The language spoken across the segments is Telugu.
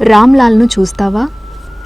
రామ్లాల్ను చూస్తావా?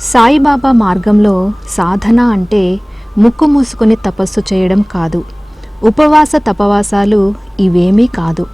సాయిబాబా మార్గంలో సాధన అంటే ముక్కు మూసుకొని తపస్సు చేయడం కాదు. ఉపవాస తపవాసాలు ఇవేమీ కాదు.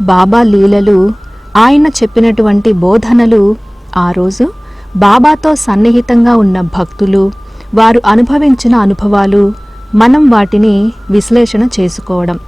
బాబా లీలలు ఆయన చెప్పినటువంటి బోధనలు ఆ రోజు బాబాతో సన్నిహితంగా ఉన్న భక్తులు వారు అనుభవించిన అనుభవాలు మనం వాటిని విశ్లేషణ చేసుకోవడం.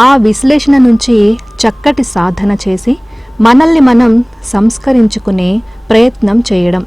ఆ విశ్లేషణ నుంచి చక్కటి సాధన చేసి మనల్ని మనం సంస్కరించుకునే ప్రయత్నం చేయడం.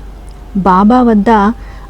బాబా వద్ద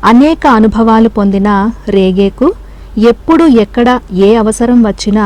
అనేక అనుభవాలు పొందిన రేగేకు ఎప్పుడు ఎక్కడ ఏ అవసరం వచ్చినా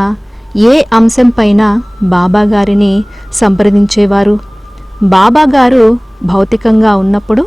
ఏ అంశంపైన బాబాగారిని సంప్రదించేవారు. బాబాగారు భౌతికంగా ఉన్నప్పుడు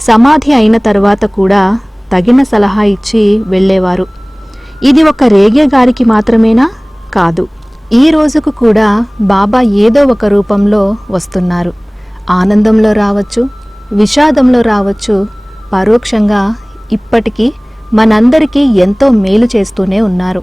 సమాధి అయిన తర్వాత కూడా తగిన సలహా ఇచ్చి వెళ్ళేవారు. ఇది ఒక రేగే గారికి మాత్రమేనా? కాదు. ఈ రోజుకు కూడా బాబా ఏదో ఒక రూపంలో వస్తున్నారు. ఆనందంలో రావచ్చు విషాదంలో రావచ్చు పరోక్షంగా ఇప్పటికీ మనందరికీ ఎంతో మేలు చేస్తూనే ఉన్నారు.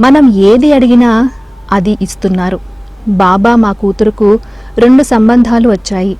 మనం ఏది అడిగినా అది ఇస్తున్నారు. బాబా మా కూతురుకు రెండు సంబంధాలు వచ్చాయి.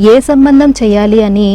ఏ సంబంధం చేయాలి అని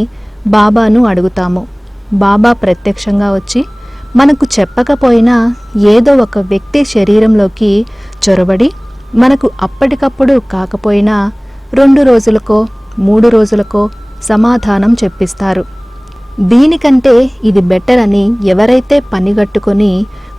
బాబాను అడుగుతాము. బాబా ప్రత్యక్షంగా వచ్చి మనకు చెప్పకపోయినా ఏదో ఒక వ్యక్తి శరీరంలోకి చొరబడి మనకు అప్పటికప్పుడు కాకపోయినా రెండు రోజులకో మూడు రోజులకో సమాధానం చెప్పిస్తారు. దీనికంటే ఇది బెటర్ అని ఎవరైతే పనిగట్టుకొని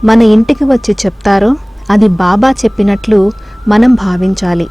మన ఇంటికి వచ్చి చెప్తారో అది బాబా చెప్పినట్లు మనం భావించాలి.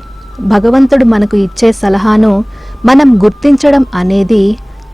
భగవంతుడు మనకు ఇచ్చే సలహాను మనం గుర్తించడం అనేది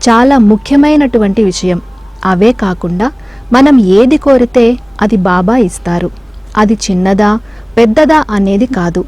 చాలా ముఖ్యమైనటువంటి విషయం. అవే కాకుండా మనం ఏది కోరితే అది బాబా ఇస్తారు. అది చిన్నదా పెద్దదా అనేది కాదు.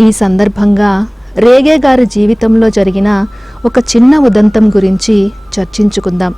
ఈ సందర్భంగా రేగే గారి జీవితంలో జరిగిన ఒక చిన్న ఉదంతం గురించి చర్చించుకుందాం.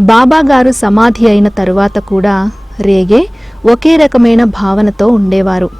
బాబా గారు సమాధి అయిన తరువాత కూడా రేగే ఒకే రకమైన భావనతో ఉండేవారు.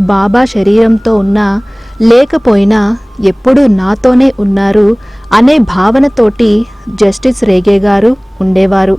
బాబా శరీరంతో ఉన్నా లేకపోయినా ఎప్పుడూ నాతోనే ఉన్నారు అనే భావనతోటి జస్టిస్ రేగే గారు ఉండేవారు.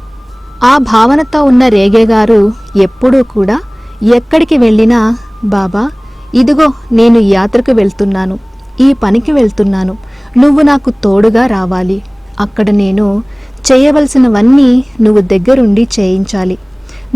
ఆ భావనతో ఉన్న రేగే గారు ఎప్పుడూ కూడా ఎక్కడికి వెళ్ళినా బాబా ఇదిగో నేను యాత్రకు వెళ్తున్నాను. ఈ పనికి వెళ్తున్నాను. నువ్వు నాకు తోడుగా రావాలి. అక్కడ నేను చేయవలసినవన్నీ నువ్వు దగ్గరుండి చేయించాలి.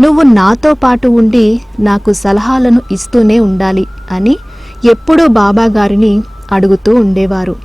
నువ్వు నాతో పాటు ఉండి నాకు సలహాలను ఇస్తూనే ఉండాలి అని ఎప్పుడూ బాబా గారిని అడుగుతూ ఉండేవారు.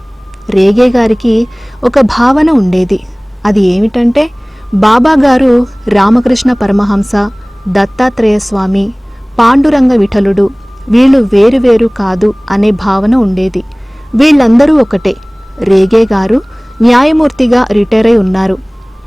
రేగే గారికి ఒక భావన ఉండేది. అది ఏమిటంటే బాబా గారు రామకృష్ణ పరమహంస దత్తాత్రేయ స్వామి పాండురంగ విఠలుడు. వీళ్ళు వేరువేరు కాదు అనే భావన ఉండేది. వీళ్ళందరూ ఒకటే. రేగే గారు న్యాయమూర్తిగా రిటైర్ అయి ఉన్నారు.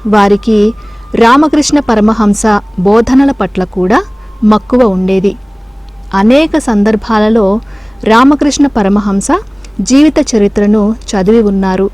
వారికి రామకృష్ణ పరమహంస బోధనల పట్ల కూడా మక్కువ ఉండేది. అనేక సందర్భాలలో రామకృష్ణ పరమహంస జీవిత చరిత్రను చదివి ఉన్నారు.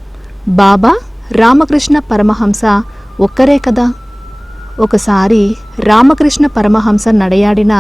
బాబా రామకృష్ణ పరమహంస ఒక్కరే కదా? ఒకసారి రామకృష్ణ పరమహంస నడయాడిన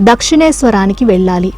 దక్షిణేశ్వరానికి వెళ్ళాలి.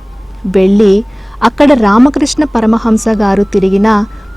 వెళ్ళి అక్కడ రామకృష్ణ పరమహంస గారు తిరిగిన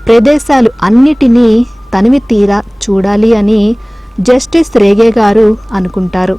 ప్రదేశాలు అన్నిటినీ తనివి తీరా చూడాలి అని జస్టిస్ రేగే గారు అనుకుంటారు.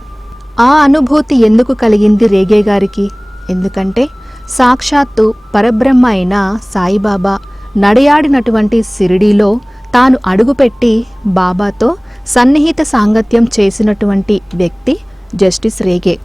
ఆ అనుభూతి ఎందుకు కలిగింది రేగే గారికి? ఎందుకంటే సాక్షాత్తు పరబ్రహ్మ అయిన సాయిబాబా నడయాడినటువంటి సిరిడీలో తాను అడుగుపెట్టి బాబాతో సన్నిహిత సాంగత్యం చేసినటువంటి వ్యక్తి జస్టిస్ రేగే.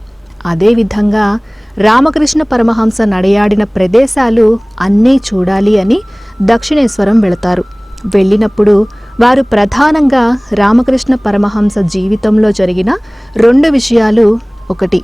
అదేవిధంగా రామకృష్ణ పరమహంస నడయాడిన ప్రదేశాలు అన్నీ చూడాలి అని దక్షిణేశ్వరం వెళతారు. వెళ్ళినప్పుడు వారు ప్రధానంగా రామకృష్ణ పరమహంస జీవితంలో జరిగిన రెండు విషయాలు ఒకటి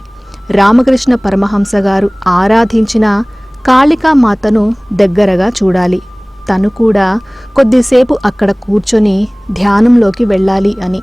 రామకృష్ణ పరమహంస గారు ఆరాధించిన కాళికామాతను దగ్గరగా చూడాలి. తను కూడా కొద్దిసేపు అక్కడ కూర్చొని ధ్యానంలోకి వెళ్ళాలి అని.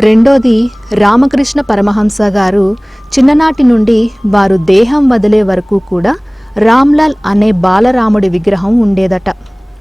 రెండోది రామకృష్ణ పరమహంస గారు చిన్ననాటి నుండి వారు దేహం వదిలే వరకు కూడా రామ్లాల్ అనే బాలరాముడి విగ్రహం ఉండేదట.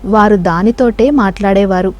వారు దానితోటే మాట్లాడేవారు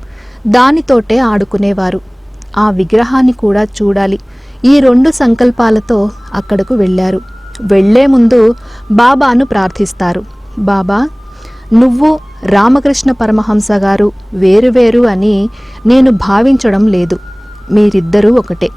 దానితోటే ఆడుకునేవారు. ఆ విగ్రహాన్ని కూడా చూడాలి. ఈ రెండు సంకల్పాలతో అక్కడకు వెళ్ళారు. వెళ్ళే ముందు బాబాను ప్రార్థిస్తారు. బాబా నువ్వు రామకృష్ణ పరమహంస గారు వేరువేరు అని నేను భావించడం లేదు. మీరిద్దరూ ఒకటే.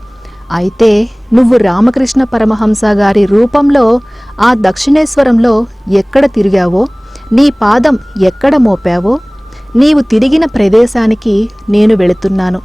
అయితే నువ్వు రామకృష్ణ పరమహంస గారి రూపంలో ఆ దక్షిణేశ్వరంలో ఎక్కడ తిరిగావో నీ పాదం ఎక్కడ మోపావో నీవు తిరిగిన ప్రదేశానికి నేను వెళుతున్నాను.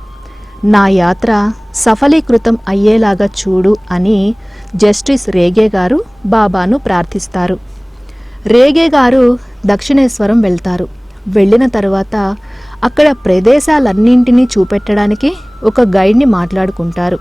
నా యాత్ర సఫలీకృతం అయ్యేలాగా చూడు అని జస్టిస్ రేగే గారు బాబాను ప్రార్థిస్తారు. రేగే గారు దక్షిణేశ్వరం వెళ్తారు. వెళ్ళిన తర్వాత అక్కడ ప్రదేశాలన్నింటినీ చూపెట్టడానికి ఒక గైడ్ని మాట్లాడుకుంటారు.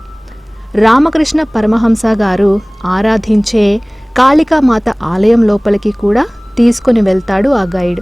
రామకృష్ణ పరమహంస గారు ఆరాధించే కాళికామాత ఆలయం లోపలికి కూడా తీసుకొని వెళ్తాడు ఆ గైడ్.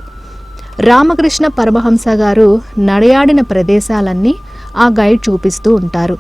రామకృష్ణ పరమహంస గారు నడయాడిన ప్రదేశాలన్నీ ఆ గైడ్ చూపిస్తూ ఉంటారు.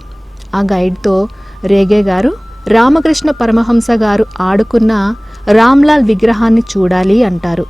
ఆ గైడ్తో రేగే గారు రామకృష్ణ పరమహంస గారు ఆడుకున్న రామ్లాల్ విగ్రహాన్ని చూడాలి అంటారు.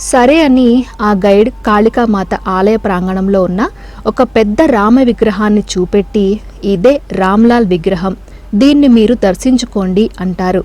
సరే అని ఆ గైడ్ కాళికామాత ఆలయ ప్రాంగణంలో ఉన్న ఒక పెద్ద రామ విగ్రహాన్ని చూపెట్టి ఇదే రామ్లాల్ విగ్రహం దీన్ని మీరు దర్శించుకోండి అంటారు.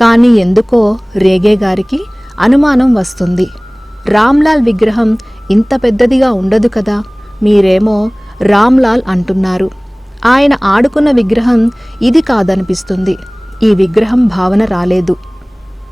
కానీ ఎందుకో రేగే గారికి అనుమానం వస్తుంది. రామ్లాల్ విగ్రహం ఇంత పెద్దదిగా ఉండదు కదా? మీరేమో రామ్లాల్ అంటున్నారు. ఆయన ఆడుకున్న విగ్రహం ఇది కాదనిపిస్తుంది. ఈ విగ్రహం భావన రాలేదు.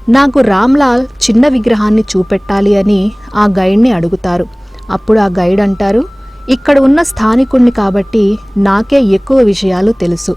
నాకు రామ్లాల్ చిన్న విగ్రహాన్ని చూపెట్టాలి అని ఆ గైడ్ని అడుగుతారు. అప్పుడు ఆ గైడ్ అంటారు ఇక్కడ ఉన్న స్థానికుణ్ణి కాబట్టి నాకే ఎక్కువ విషయాలు తెలుసు.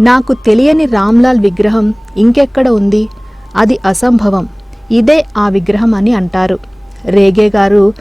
నాకు తెలియని రామ్లాల్ విగ్రహం ఇంకెక్కడ ఉంది? అది అసంభవం. ఇదే ఆ విగ్రహం అని అంటారు. రేగే గారు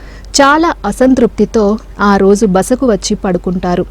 చాలా అసంతృప్తితో ఆ రోజు బసకు వచ్చి పడుకుంటారు.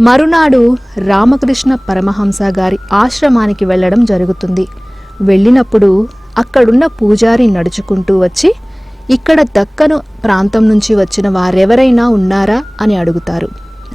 మరునాడు రామకృష్ణ పరమహంస గారి ఆశ్రమానికి వెళ్ళడం జరుగుతుంది. వెళ్ళినప్పుడు అక్కడున్న పూజారి నడుచుకుంటూ వచ్చి ఇక్కడ దక్కను ప్రాంతం నుంచి వచ్చిన వారెవరైనా ఉన్నారా? అని అడుగుతారు.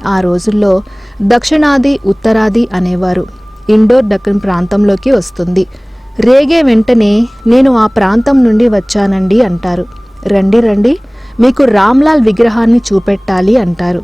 ఆ రోజుల్లో దక్షిణాది ఉత్తరాది అనేవారు ఇండోర్ దక్కన్ ప్రాంతంలోకి వస్తుంది. రేగే వెంటనే నేను ఆ ప్రాంతం నుండి వచ్చానండి అంటారు. రండి రండి మీకు రామ్లాల్ విగ్రహాన్ని చూపెట్టాలి అంటారు.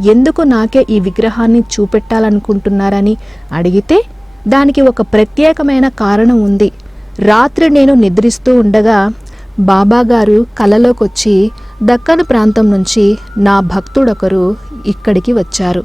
ఎందుకు నాకే ఈ విగ్రహాన్ని చూపెట్టాలనుకుంటున్నారని అడిగితే దానికి ఒక ప్రత్యేకమైన కారణం ఉంది. రాత్రి నేను నిద్రిస్తూ ఉండగా బాబాగారు కలలోకొచ్చి దక్కన్ ప్రాంతం నుంచి నా భక్తుడొకరు ఇక్కడికి వచ్చారు.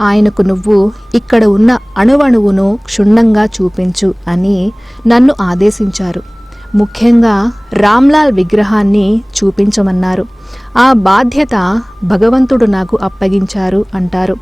ఆయనకు నువ్వు ఇక్కడ ఉన్న అణువణువును క్షుణ్ణంగా చూపించు అని నన్ను ఆదేశించారు. ముఖ్యంగా రామ్లాల్ విగ్రహాన్ని చూపించమన్నారు. ఆ బాధ్యత భగవంతుడు నాకు అప్పగించారు అంటారు.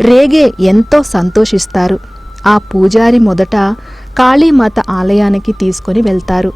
రేగే ఎంతో సంతోషిస్తారు. ఆ పూజారి మొదట కాళీమాత ఆలయానికి తీసుకొని వెళ్తారు.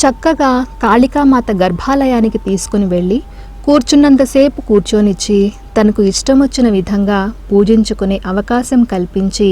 చక్కగా కాళికామాత గర్భాలయానికి తీసుకుని వెళ్ళి కూర్చున్నంతసేపు కూర్చొనిచ్చి తనకు ఇష్టం వచ్చిన విధంగా పూజించుకునే అవకాశం కల్పించి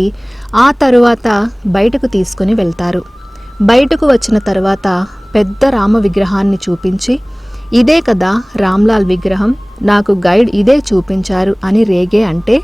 ఆ తరువాత బయటకు తీసుకుని వెళ్తారు. బయటకు వచ్చిన తర్వాత పెద్ద రామ విగ్రహాన్ని చూపించి ఇదే కదా రామ్లాల్ విగ్రహం నాకు గైడ్ ఇదే చూపించారు అని రేగే అంటే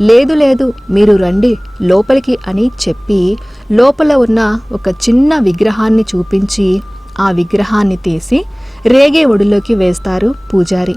లేదు లేదు మీరు రండి లోపలికి అని చెప్పి లోపల ఉన్న ఒక చిన్న విగ్రహాన్ని చూపించి ఆ విగ్రహాన్ని తీసి రేగే ఒడిలోకి వేస్తారు పూజారి.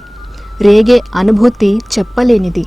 రేగే అనుభూతి చెప్పలేనిది.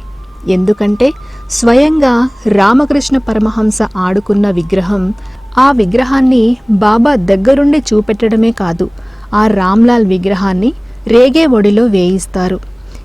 ఎందుకంటే స్వయంగా రామకృష్ణ పరమహంస ఆడుకున్న విగ్రహం ఆ విగ్రహాన్ని బాబా దగ్గరుండి చూపెట్టడమే కాదు ఆ రామ్లాల్ విగ్రహాన్ని రేగే ఒడిలో వేయిస్తారు.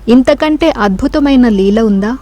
ఇంతకంటే అద్భుతమైన లీల ఉందా?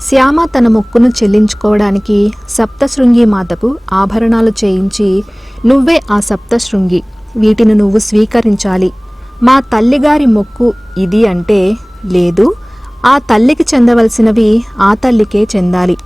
శ్యామ తన మొక్కును చెల్లించుకోవడానికి సప్తశృంగి మాతకు ఆభరణాలు చేయించి నువ్వే ఆ సప్తశృంగి వీటిని నువ్వు స్వీకరించాలి. మా తల్లిగారి మొక్కు ఇది అంటే లేదు. ఆ తల్లికి చెందవలసినవి ఆ తల్లికే చెందాలి.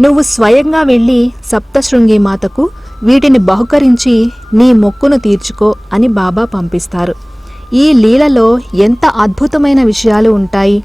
నువ్వు స్వయంగా వెళ్ళి సప్తశృంగి మాతకు వీటిని బహుకరించి నీ మొక్కును తీర్చుకో అని బాబా పంపిస్తారు. ఈ లీలలో ఎంత అద్భుతమైన విషయాలు ఉంటాయి.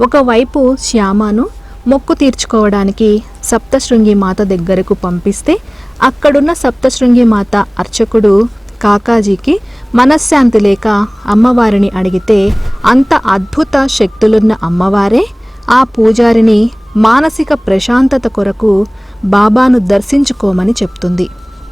ఒకవైపు శ్యామను మొక్కు తీర్చుకోవడానికి సప్తశృంగి మాత దగ్గరకు పంపిస్తే అక్కడున్న సప్తశృంగి మాత అర్చకుడు కాకాజీకి మనశ్శాంతి లేక అమ్మవారిని అడిగితే అంత అద్భుత శక్తులున్న అమ్మవారే ఆ పూజారిని మానసిక ప్రశాంతత కొరకు బాబాను దర్శించుకోమని చెప్తుంది.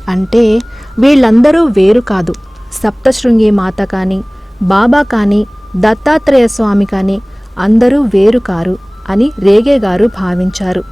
అంటే వీళ్ళందరూ వేరు కాదు. సప్తశృంగి మాత కానీ బాబా కానీ దత్తాత్రేయ స్వామి కానీ అందరూ వేరు కారు. అని రేగే గారు భావించారు.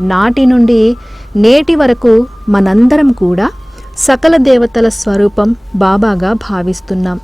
నాటి నుండి నేటి వరకు మనందరం కూడా సకల దేవతల స్వరూపం బాబాగా భావిస్తున్నాం.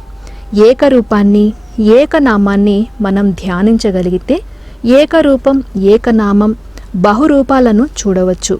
ఏకరూపాన్ని ఏకనామాన్ని మనం ధ్యానించగలిగితే ఏకరూపం ఏకనామం బహురూపాలను చూడవచ్చు.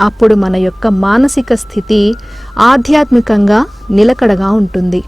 అప్పుడు మన యొక్క మానసిక స్థితి ఆధ్యాత్మికంగా నిలకడగా ఉంటుంది.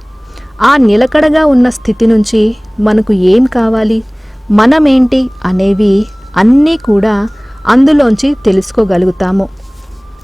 ఆ నిలకడగా ఉన్న స్థితి నుంచి మనకు ఏం కావాలి? మనమేంటి? అనేవి అన్నీ కూడా అందులోంచి తెలుసుకోగలుగుతాము.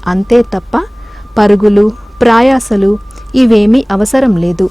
అంతే తప్ప పరుగులు ప్రయాసలు ఇవేమీ అవసరం లేదు.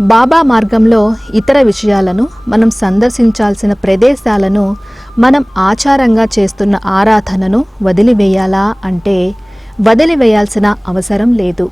బాబా మార్గంలో ఇతర విషయాలను మనం సందర్శించాల్సిన ప్రదేశాలను మనం ఆచారంగా చేస్తున్న ఆరాధనను వదిలివేయాలా అంటే వదిలివేయాల్సిన అవసరం లేదు.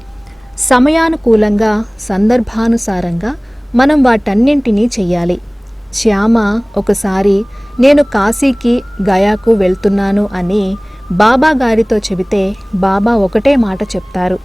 సమయానుకూలంగా సందర్భానుసారంగా మనం వాటన్నింటినీ చెయ్యాలి. శ్యామ ఒకసారి నేను కాశీకి గయాకు వెళ్తున్నాను అని బాబా గారితో చెబితే బాబా ఒకటే మాట చెప్తారు.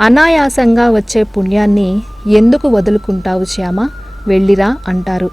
అనాయాసంగా వచ్చే పుణ్యాన్ని ఎందుకు వదులుకుంటావు శ్యామ? వెళ్ళిరా అంటారు.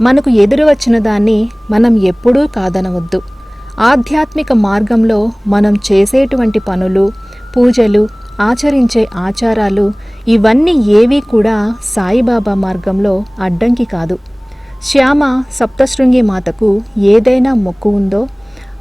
మనకు ఎదురు వచ్చిన దాన్ని మనం ఎప్పుడూ కాదనవద్దు. ఆధ్యాత్మిక మార్గంలో మనం చేసేటువంటి పనులు పూజలు ఆచరించే ఆచారాలు ఇవన్నీ ఏవీ కూడా సాయిబాబా మార్గంలో అడ్డంకి కాదు. శ్యామ సప్తశృంగి మాతకు ఏదైనా మొక్కు ఉందో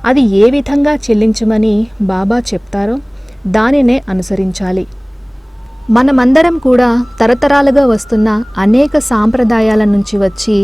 అది ఏ విధంగా చెల్లించమని బాబా చెప్తారో దానినే అనుసరించాలి. మనమందరం కూడా తరతరాలుగా వస్తున్న అనేక సాంప్రదాయాల నుంచి వచ్చి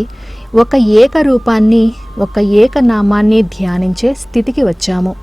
ఒక ఏక రూపాన్ని ఒక ఏక నామాన్ని ధ్యానించే స్థితికి వచ్చాము.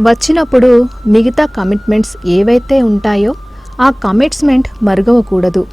వచ్చినప్పుడు మిగతా కమిట్మెంట్స్ ఏవైతే ఉంటాయో ఆ కమిట్స్మెంట్ మరుగవకూడదు.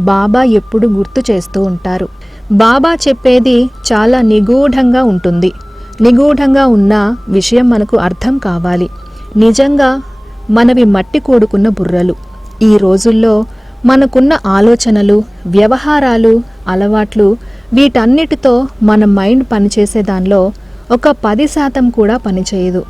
బాబా ఎప్పుడు గుర్తు చేస్తూ ఉంటారు. బాబా చెప్పేది చాలా నిగూఢంగా ఉంటుంది. నిగూఢంగా ఉన్న విషయం మనకు అర్థం కావాలి. నిజంగా మనవి మట్టి కూడుకున్న బుర్రలు. ఈ రోజుల్లో మనకున్న ఆలోచనలు వ్యవహారాలు అలవాట్లు వీటన్నిటితో మన మైండ్ పనిచేసే దానిలో ఒక పది శాతం కూడా పనిచేయదు.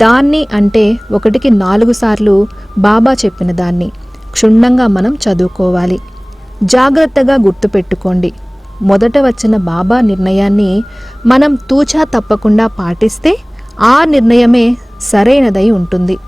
దాన్ని అంటే ఒకటికి నాలుగు సార్లు బాబా చెప్పిన దాన్ని క్షుణ్ణంగా మనం చదువుకోవాలి. జాగ్రత్తగా గుర్తుపెట్టుకోండి. మొదట వచ్చిన బాబా నిర్ణయాన్ని మనం తూచా తప్పకుండా పాటిస్తే ఆ నిర్ణయమే సరైనదై ఉంటుంది.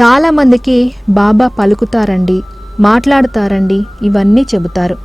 చాలామందికి బాబా పలుకుతారండి మాట్లాడతారండి ఇవన్నీ చెబుతారు.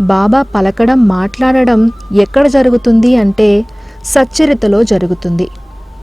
బాబా పలకడం మాట్లాడడం ఎక్కడ జరుగుతుంది అంటే సచ్చరితలో జరుగుతుంది.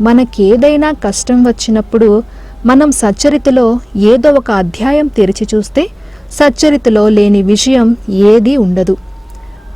మనకేదైనా కష్టం వచ్చినప్పుడు మనం సచ్చరితలో ఏదో ఒక అధ్యాయం తెరిచి చూస్తే సచ్చరితలో లేని విషయం ఏదీ ఉండదు.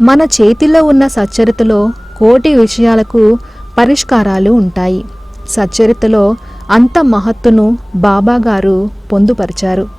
మన చేతిలో ఉన్న సచ్చరితలో కోటి విషయాలకు పరిష్కారాలు ఉంటాయి. సచ్చరితలో అంత మహత్తును బాబాగారు పొందుపరిచారు.